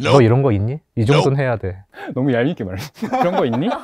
너 이런 거 있니? 이 정도는 해야 돼. 너무 얄밉게 말해. 그런 거 있니?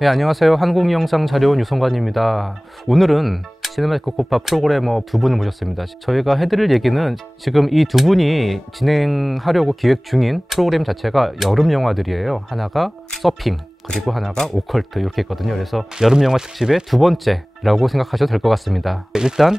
네, 안녕하세요. 한국영상 자료원 유성관입니다. 오늘은 시네마티크 코파 프로그래머 두 분을 모셨습니다. 저희가 해드릴 얘기는 지금 이 두 분이 진행하려고 기획 중인 프로그램 자체가 여름 영화들이에요. 하나가 서핑, 그리고 하나가 오컬트 이렇게 있거든요. 그래서 여름 영화 특집의 두 번째라고 생각하셔도 될 것 같습니다. 일단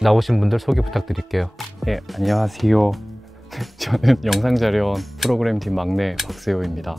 나오신 분들 소개 부탁드릴게요. 예, 안녕하세요. 저는 영상자료원 프로그램 팀 막내 박세호입니다.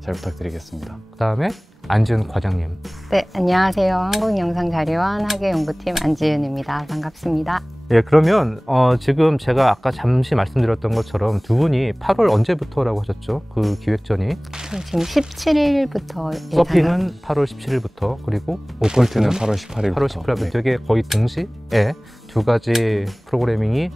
잘 부탁드리겠습니다. 그 다음에 안지은 과장님. 네, 안녕하세요. 한국영상자료원 학예연구팀 안지은입니다. 반갑습니다. 예, 그러면 어, 지금 제가 아까 잠시 말씀드렸던 것처럼 두 분이 8월 언제부터라고 하셨죠? 그 기획전이 지금 17일부터 서핑은 8월 17일부터 그리고 오컬트는 오컬트는 8월 18일부터. 8월 18일부터 되게 거의 동시에 두 가지 프로그래밍이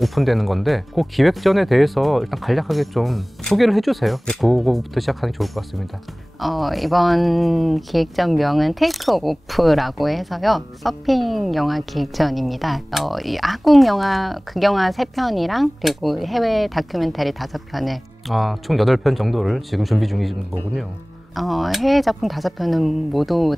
오픈되는 건데 그 기획전에 대해서 일단 간략하게 좀 소개를 해주세요. 네, 그거부터 시작하는 게 좋을 것 같습니다. 어, 이번 기획전 명은 테이크 오프라고 해서요. 서핑 영화 기획전입니다. 어, 이 한국 영화, 극영화 세편이랑 그리고 해외 다큐멘터리 다섯 편을 아, 총 8편 정도를 지금 준비 중이신 거군요. 어, 해외 작품 다섯 편은 모두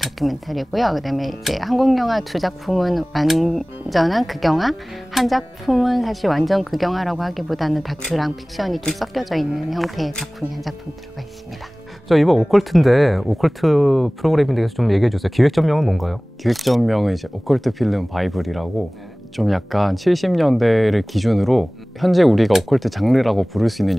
다큐멘터리고요. 그다음에 이제 한국 영화 두 작품은 완전한 극영화, 한 작품은 사실 완전 극영화라고 하기보다는 다큐랑 픽션이 좀 섞여져 있는 형태의 작품이 한 작품 들어가 있습니다. 저 이번 오컬트인데 오컬트 프로그래밍에 대해서 좀 얘기해 주세요. 기획전명은 뭔가요? 기획전명은 이제 오컬트 필름 바이블이라고 좀 약간 70년대를 기준으로 현재 우리가 오컬트 장르라고 부를 수 있는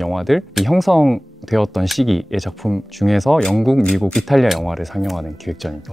영화들 이 형성되었던 시기의 작품 중에서 영국, 미국, 이탈리아 영화를 상영하는 기획전입니다.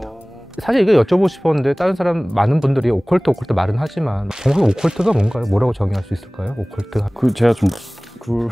사실 이거 여쭤보고 싶었는데 다른 사람 많은 분들이 오컬트 오컬트 말은 하지만 정확히 오컬트가 뭔가요? 뭐라고 정의할 수 있을까요? 오컬트 그 제가 좀그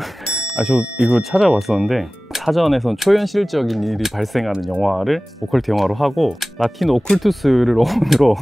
아 저 이거 찾아봤었는데 사전에선 초현실적인 일이 발생하는 영화를 오컬트 영화로 하고 라틴 occultus를 어원으로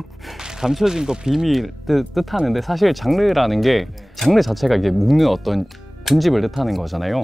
감춰진 것 비밀 뜻, 뜻하는데 사실 장르라는 게 장르 자체가 이게 묶는 어떤 군집을 뜻하는 거잖아요.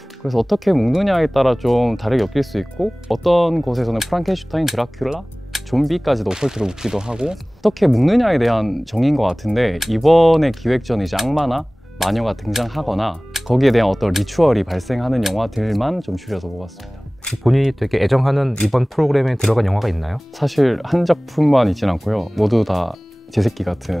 그래서 어떻게 묶느냐에 따라 좀 다르게 엮일 수 있고 어떤 곳에서는 프랑켄슈타인, 드라큘라, 좀비까지도 오컬트로 묶기도 하고 어떻게 묶느냐에 대한 정의인 것 같은데 이번에 기획전 이제 악마나 마녀가 등장하거나 거기에 대한 어떤 ritual이 발생하는 영화들만 좀 줄여서 뽑았습니다. 본인이 되게 애정하는 이번 프로그램에 들어간 영화가 있나요? 사실 한 작품만 있진 않고요. 모두 다 제 새끼 같은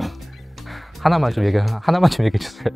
하나만 좀 얘기 하나만 좀 얘기해 주세요.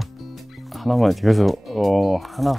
하나만 그래서 어 하나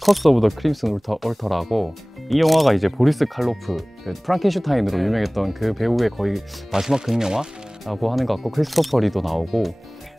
Curse of the Crimson Altar Altar라고 이 영화가 이제 보리스 칼로프 그 프랑켄슈타인으로 유명했던 그 배우의 거의 마지막 극영화라고 하는 것 같고 크리스토퍼 리도 나오고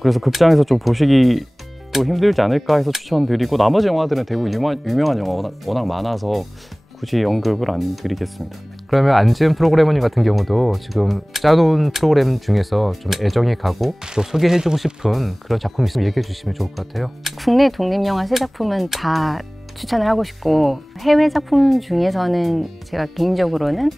그래서 극장에서 좀 보시기 또 힘들지 않을까 해서 추천드리고 나머지 영화들은 대부분 유명, 유명한 영화가 워낙, 워낙 많아서 굳이 언급을 안 드리겠습니다. 그러면 안지은 프로그래머님 같은 경우도 지금 짜놓은 프로그램 중에서 좀 애정이 가고 또 소개해주고 싶은 그런 작품 있으면 얘기해 주시면 좋을 것 같아요. 국내 독립영화 세 작품은 다 추천을 하고 싶고 해외 작품 중에서는 제가 개인적으로는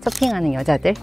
서핑하는 여자들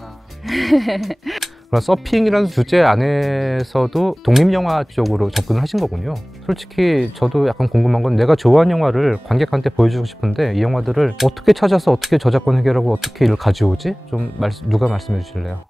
그런 서핑이라는 주제 안에서도 독립영화 쪽으로 접근을 하신 거군요. 솔직히 저도 약간 궁금한 건 내가 좋아하는 영화를 관객한테 보여주고 싶은데 이 영화들을 어떻게 찾아서 어떻게 저작권 해결하고 어떻게 이를 가져오지? 좀 말씀, 누가 말씀해 주실래요?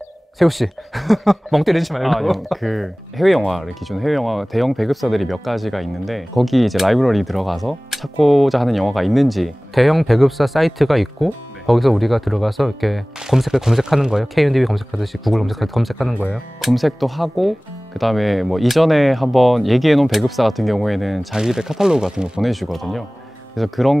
세호 씨, 멍 때리지 말고. 아, 아니요. 그 해외 영화를 기준 해외 영화 대형 배급사들이 몇 가지가 있는데 거기 이제 라이브러리 들어가서 찾고자 하는 영화가 있는지 대형 배급사 사이트가 있고 네. 거기서 우리가 들어가서 이렇게 검색 검색하는 거예요. K&D 검색하듯이 구글 검색 검색하는 거예요. 검색도 하고 그 다음에 뭐 이전에 한번 얘기해 놓은 배급사 같은 경우에는 자기들 카탈로그 같은 거 보내주거든요. 그래서 그런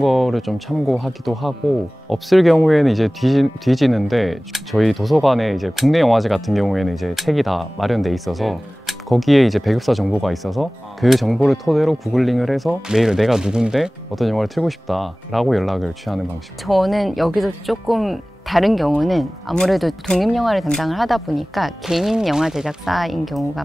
거를 좀 참고하기도 하고 없을 경우에는 이제 뒤지, 뒤지는데 저희 도서관에 이제 국내 영화제 같은 경우에는 이제 책이 다 마련돼 있어서 거기에 이제 배급사 정보가 있어서 그 정보를 토대로 구글링을 해서 메일을 내가 누군데 어떤 영화를 틀고 싶다라고 연락을 취하는 방식. 저는 여기서 조금 다른 경우는 아무래도 독립영화를 담당을 하다 보니까 개인 영화 제작사인 경우가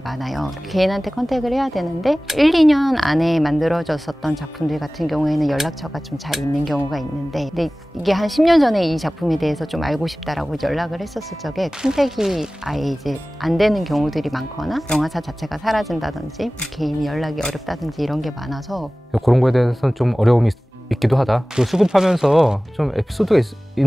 많아요. 개인한테 컨택을 해야 되는데 1, 2년 안에 만들어졌었던 작품들 같은 경우에는 연락처가 좀 잘 있는 경우가 있는데 근데 이게 한 10년 전에 이 작품에 대해서 좀 알고 싶다라고 연락을 했었을 적에 컨택이 아예 이제 안 되는 경우들이 많거나 영화사 자체가 사라진다든지 뭐 개인 연락이 어렵다든지 이런 게 많아서 그런 거에 대해서는 좀 어려움이 있기도 하다. 그 수급하면서 좀 에피소드가 있,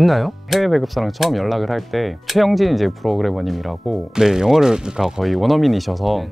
나요 해외 배급사랑 처음 연락을 할 때 최영진 이제 프로그래머님이라고 네 영어를 그러니까 거의 원어민이셔서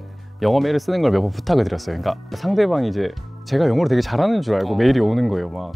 영어 메일을 쓰는 걸 몇 번 부탁을 드렸어요. 그러니까 상대방이 이제 제가 영어를 되게 잘하는 줄 알고 어. 메일이 오는 거예요. 막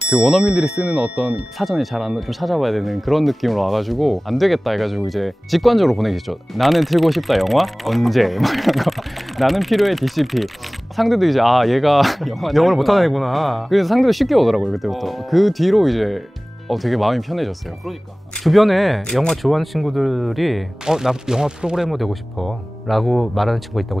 그 원어민들이 쓰는 어떤 사전에 잘 안 좀 찾아봐야 되는 그런 느낌으로 와가지고 안 되겠다 해가지고 이제 직관적으로 보내겠죠. 나는 틀고 싶다 영화 언제 막 이런 거. 나는 필요해 DCP. 상대도 이제 아 얘가 영화 영어를 짤구나. 못하는 애구나. 그래서 상대도 쉽게 오더라고요 그때부터. 어. 그 뒤로 이제 어 되게 마음이 편해졌어요. 그러니까. 주변에 영화 좋아하는 친구들이 어 나 영화 프로그래머 되고 싶어 라고 말하는 친구가 있다고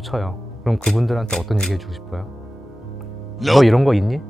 쳐요. 그럼 그분들한테 어떤 얘기 해주고 싶어요? 너 이런 거 있니?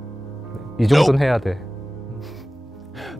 이 정도는 해야 돼.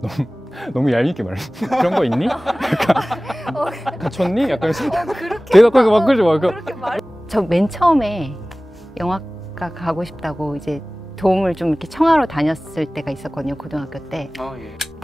너무 얄밉게 말해. 그런 거 있니? 어, 약간 다쳤니? 약간 그렇게 대답하고 막 그러지 마. 그저맨 처음에 영화과 가고 싶다고 이제 도움을 좀 이렇게 청하러 다녔을 때가 있었거든요 고등학교 때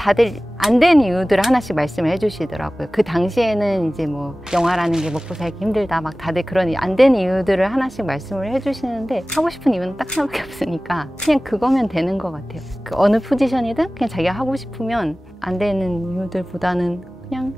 다들 안 된 이유들을 하나씩 말씀을 해주시더라고요 그 당시에는 이제 뭐 영화라는 게 먹고 살기 힘들다 막 다들 그런 안 된 이유들을 하나씩 말씀을 해주시는데 하고 싶은 이유는 딱 하나밖에 없으니까 그냥 그거면 되는 것 같아요 그 어느 포지션이든 그냥 자기가 하고 싶으면 안 되는 이유들보다는 그냥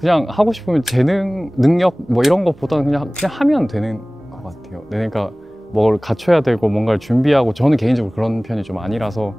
그냥 하고 싶으면 재능, 능력 뭐 이런 것보다는 그냥 그냥 하면 되는 것 같아요. 네, 그러니까 뭘 갖춰야 되고 뭔가를 준비하고 저는 개인적으로 그런 편이 좀 아니라서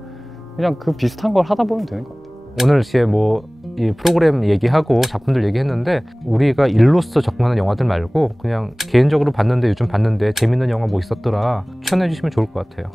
그냥 그 비슷한 걸 하다 보면 되는 것 같아요. 오늘 이제 뭐이 프로그램 얘기하고 작품들 얘기했는데 우리가 일로서 접근하는 영화들 말고 그냥 개인적으로 봤는데 요즘 봤는데 재밌는 영화 뭐 있었더라 추천해 주시면 좋을 것 같아요.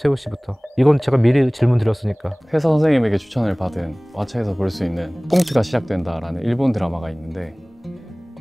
세호 씨부터. 이건 제가 미리 질문 드렸으니까. 회사 선생님에게 추천을 받은 와차에서 볼 수 있는 꽁트가 시작된다라는 일본 드라마가 있는데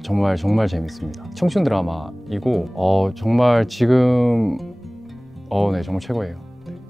정말 정말 재밌습니다. 청춘 드라마이고 어, 정말 지금 어, 네 정말 최고예요.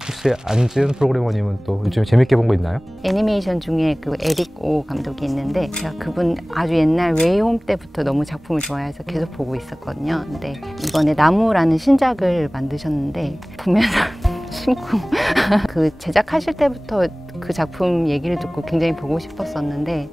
혹시 안지은 프로그래머님은 또 요즘에 재밌게 본 거 있나요? 애니메이션 중에 그 에릭 오 감독이 있는데 제가 그분 아주 옛날 웨이홈 때부터 너무 작품을 좋아해서 계속 보고 있었거든요. 근데 이번에 나무라는 신작을 만드셨는데 보면서 심쿵. 그 제작하실 때부터 그 작품 얘기를 듣고 굉장히 보고 싶었었는데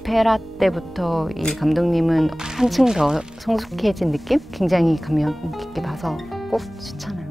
오페라 때부터 이 감독님은 한층 더 성숙해진 느낌? 굉장히 감명 깊게 봐서 꼭 추천합니다.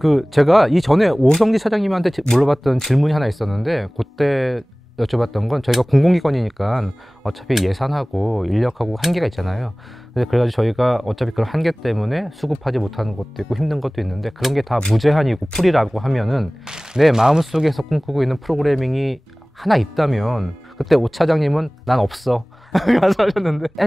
그 제가 이 전에 오성지 사장님한테 지- 물어봤던 질문이 하나 있었는데 그때 여쭤봤던 건 저희가 공공기관이니까 어차피 예산하고 인력하고 한계가 있잖아요. 그래서 그래가지고 저희가 어차피 그런 한계 때문에 수급하지 못하는 것도 있고 힘든 것도 있는데 그런 게 다 무제한이고 풀이라고 하면은 내 마음속에서 꿈꾸고 있는 프로그래밍이 하나 있다면 그때 오 차장님은 난 없어 말씀하셨는데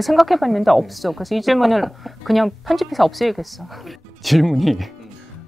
생각해봤는데 없어. 그래서 이 질문을 그냥 편집해서 없애야겠어. 질문이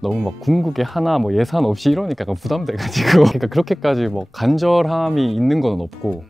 너무 막 궁극의 하나 뭐 예산 없이 이러니까 약간 부담돼가지고 그러니까 그렇게까지 뭐 간절함이 있는 건 없고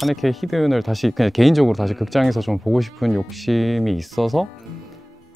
하네케 히든을 다시 그냥 개인적으로 다시 극장에서 좀 보고 싶은 욕심이 있어서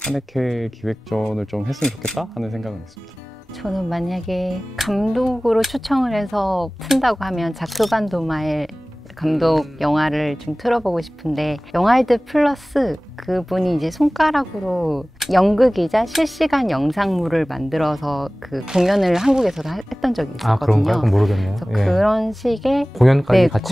하네케 기획전을 좀 했으면 좋겠다 하는 생각은 있습니다. 저는 만약에 감독으로 초청을 해서 푼다고 하면 자크반 도마엘 감독 영화를 좀 틀어보고 싶은데 영화이드 플러스 그분이 이제 손가락으로 연극이자 실시간 영상물을 만들어서 그 공연을 한국에서도 하- 했던 적이 아 있었거든요. 그런가요? 그럼 모르겠네요. 그래서 예. 그런 식의 공연까지 네, 같이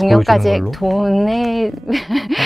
공연까지 보여주는 걸로 돈의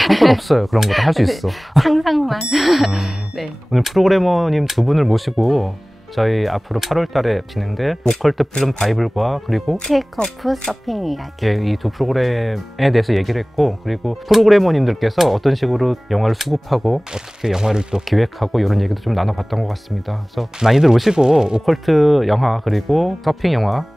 상관없어요 그런 거다 할 수 있어. 상상만 음. 네. 오늘 프로그래머님 두 분을 모시고 저희 앞으로 8월 달에 진행될 오컬트 필름 바이블과 그리고 take off 서핑 이야기 이두 프로그램에 대해서 얘기를 했고 그리고 프로그래머님들께서 어떤 식으로 영화를 수급하고 어떻게 영화를 또 기획하고 이런 얘기도 좀 나눠봤던 것 같습니다. 그래서 많이들 오시고 오컬트 영화 그리고 서핑 영화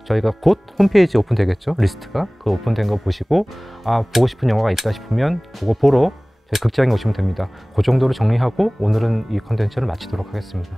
저희가 곧 홈페이지 오픈되겠죠 리스트가 그 오픈된 거 보시고 아 보고 싶은 영화가 있다 싶으면 그거 보러 저희 극장에 오시면 됩니다. 그 정도로 정리하고 오늘은 이 컨텐츠를 마치도록 하겠습니다.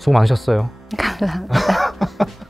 수고 많으셨어요. 감사합니다.